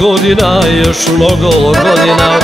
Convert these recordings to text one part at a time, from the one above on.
godina, još mnogo godina.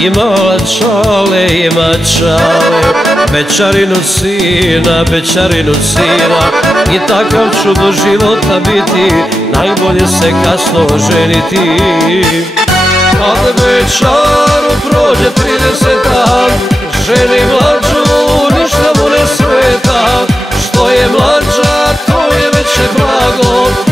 Ima čale, ima čale Bečarinu sina, bečarinu sina. I takav ću do života biti Najbolje se kasno ženiti. Kad bečaru prođe 30 dan Ženi mlađu,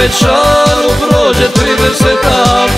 Kad večaru prođe 30 dan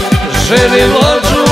Ženi mlađu,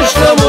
ništa mu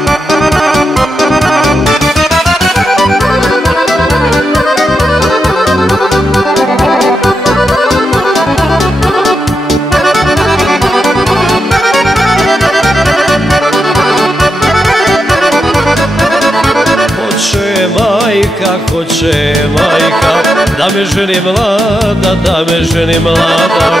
majka, hoće majka Da me ženi mlada, da me ženi mlada.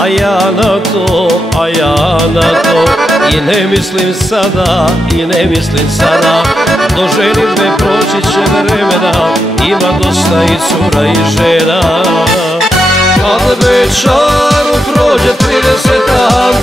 A ja na to, a ja na to. I ne mislim sada, i ne mislim sada. Do ženitve proći će vremena Ima dosta i cura i žena. Kad večaru prođe 30 dan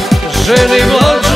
Ženi mlađu,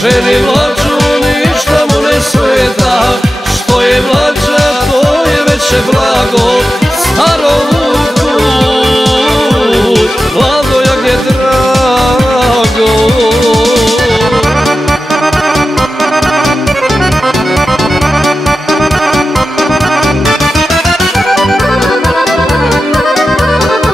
Ženi mlađu, ništa mu ne sveta Što je mlađa, to je veće blago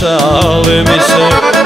se, čale mi se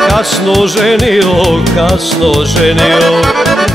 Kasno ženio, kasno ženio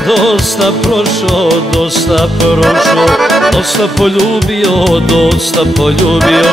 Dosta prošao, dosta prošao Dosta poljubio, dosta poljubio.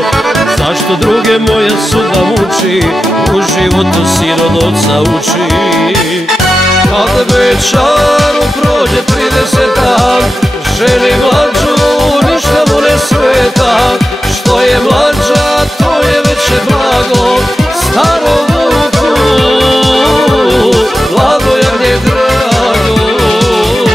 Zašto druge moje suda muči U životu sin od oca uči? Kad večaru prođe 30 dan Ženi mlađu,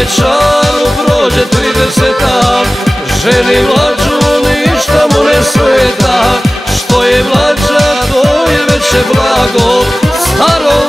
Kad večaru prođe 30 dan Ženi mlađu, ništa mu ne sveta Što je mlađa, to je veće blago. Starom